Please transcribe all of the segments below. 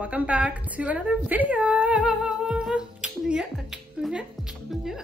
welcome back to another video. Yeah, yeah, yeah,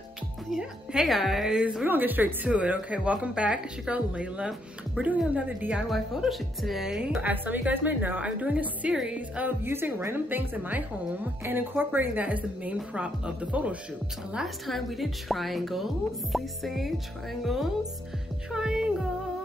yeah. Hey guys, we're gonna get straight to it, okay? Welcome back, it's your girl Laila. We're doing another DIY photo shoot today. As some of you guys might know, I'm doing a series of using random things in my home and incorporating that as the main prop of the photo shoot. Last time we did triangles. Please say triangles, triangles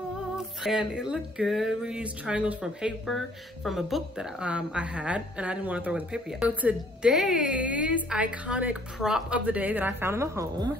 and it looked good. We used triangles from paper from a book that um, I had and I didn't want to throw away the paper yet. So today's iconic prop of the day that I found in the home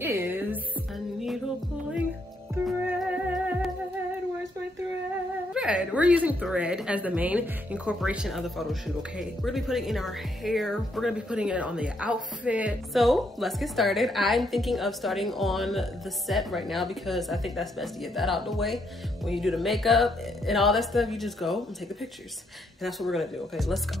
is a needle pulling thread. Where's my thread? Thread. We're using thread as the main incorporation of the photo shoot, okay? We're gonna be putting in our hair. We're gonna be putting it on the outfit. So let's get started. I'm thinking of starting on the set right now because I think that's best to get that out the way. When you do the makeup and all that stuff, you just go and take the pictures. And that's what we're gonna do, okay? Let's go,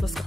let's go.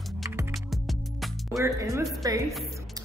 We're in the space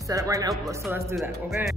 set up right now, so let's do that, okay?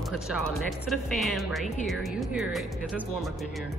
Gonna put y'all next to the fan right here. You hear it, because it's warm up in here.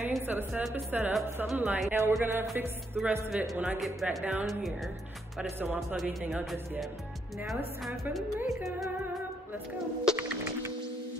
Okay, so the setup is set up, something light, and we're gonna fix the rest of it when I get back down here. I just don't wanna plug anything up just yet. Now it's time for the makeup. Let's go.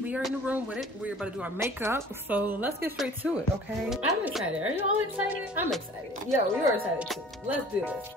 We are in the room with it. We're about to do our makeup. So let's get straight to it, okay? I'm excited. Are you all excited? I'm excited. Yo, you're excited too. Let's do this.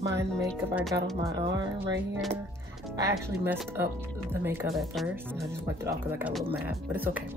Mine the makeup I got on my arm right here. I actually messed up the makeup at first. And I just wiped it off because I got a little mad, but it's okay.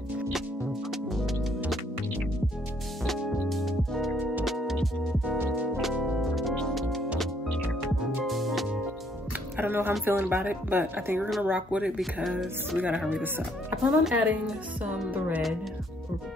I don't know how I'm feeling about it, but I think we're gonna rock with it because we gotta hurry this up. I plan on adding some thread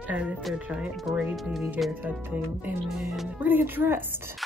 as if they're giant braid baby hair type thing. And then we're gonna get dressed.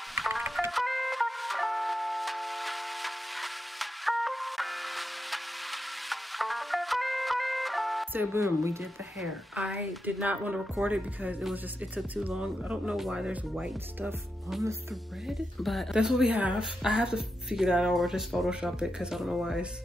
So boom, we did the hair. I did not want to record it because it was just, it took too long. I don't know why there's white stuff on the thread, but that's what we have. I have to figure that out or just Photoshop it because I don't know why it's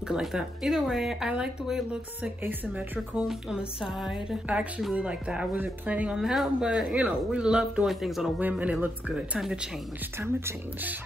looking like that. Either way, I like the way it looks like asymmetrical on the side. I actually really like that. I wasn't planning on that, but you know, we love doing things on a whim and it looks good. Time to change, time to change.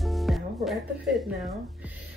Now we're at the fit now.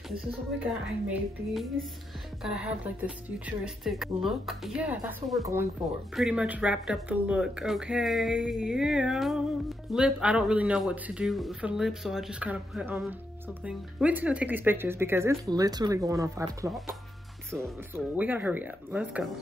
This is what we got. I made these. Gotta have like this futuristic look. Yeah, that's what we're going for. Pretty much wrapped up the look, okay? Yeah. Lip, I don't really know what to do for the lip, so I just kind of put um something. We're just gonna take these pictures because it's literally going on five o'clock. So, so we gotta hurry up. Let's go.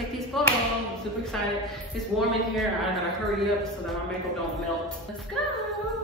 take these photos. I'm super excited. It's warm in here. I gotta hurry up so that my makeup don't melt. Let's go.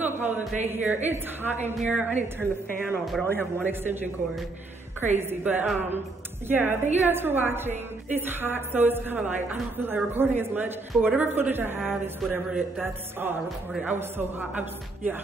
Gonna call it a day here. It's hot in here. I need to turn the fan on, but I only have one extension cord. Crazy, but um, yeah, thank you guys for watching. It's hot, so it's kind of like, I don't feel like recording as much, but whatever footage I have is whatever, it, that's all I recorded. I was so hot, I was, yeah.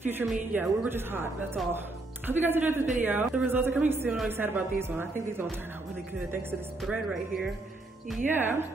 Future me, yeah, we were just hot, that's all. Hope you guys enjoyed this video. The results are coming soon. I'm excited about these ones. I think these gonna turn out really good thanks to this thread right here. Yeah.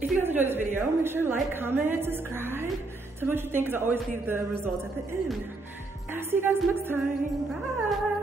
If you guys enjoyed this video, make sure to like, comment, subscribe. Me what you think because I always leave the results at the end. And I'll see you guys next time. Bye.